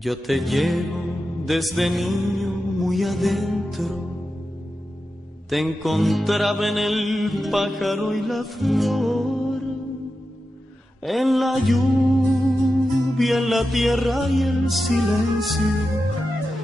Yo te llevo desde niño muy adentro. Te encontraba en el pájaro y la flor, en la lluvia, en la tierra y el silencio.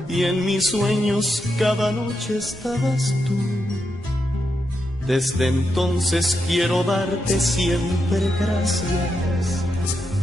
Y en mis sueños cada noche estabas tú. Desde entonces quiero darte siempre gracias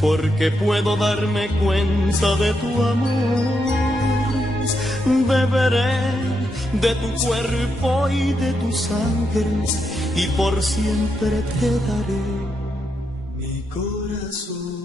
porque puedo darme cuenta de tu amor. Beberé de tu cuerpo y de tu sangre y por siempre te daré mi corazón.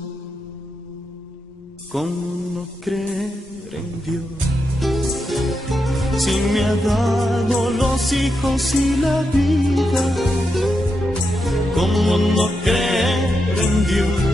¿Cómo no creer en Dios? Si me ha dado los hijos y la vida, ¿cómo no creer en Dios?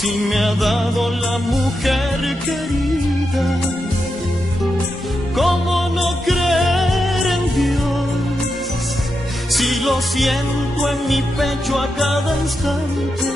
Si me ha dado la mujer querida? ¿Cómo no creer en Dios si lo siento en mi pecho a cada instante?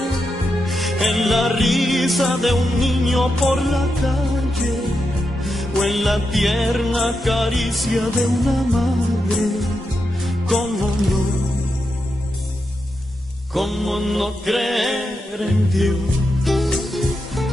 En la risa de un niño por la calle o en la tierna caricia de una madre. ¿Cómo no? ¿Cómo no creer en Dios?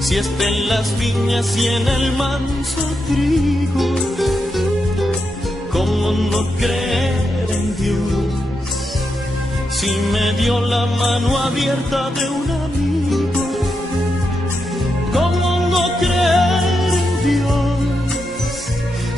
Si está en las viñas y en el manso trigo, ¿cómo no creer en Dios? Si me dio la mano abierta de un amigo, ¿cómo no creer en Dios?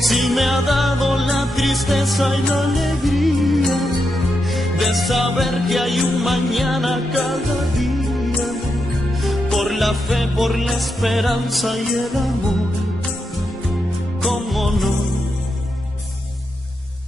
Si me ha dado la tristeza y la alegría de saber que hay un mañana cada día la fe, por la esperanza y el amor. ¿Cómo no?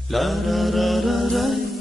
La la la la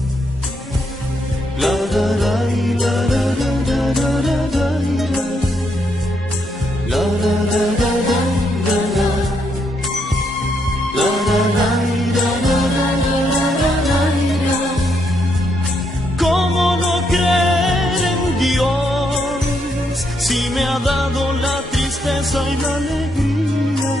y la alegría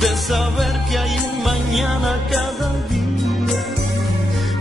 de saber que hay un mañana cada día,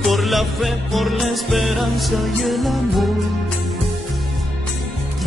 por la fe, por la esperanza y el amor.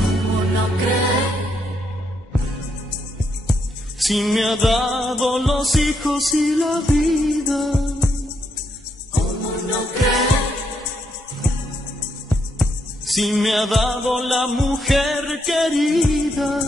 ¿Cómo no creer? Si me ha dado los hijos y la vida, ¿cómo no creer? Si me ha dado la mujer querida,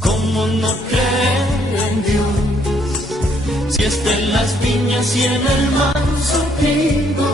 ¿Cómo no creer en Dios? Si está en las viñas y en el manso trigo.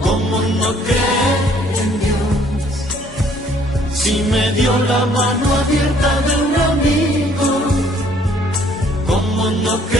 ¿Cómo no creer en Dios? Si me dio la mano abierta de un amigo. ¿Cómo no creer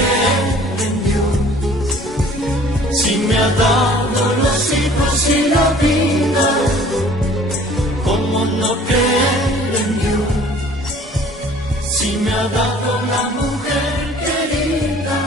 si me ha dado una mujer querida,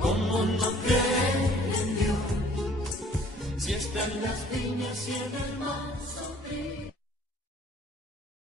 como no creen en Dios, si está en las viñas y en el mar.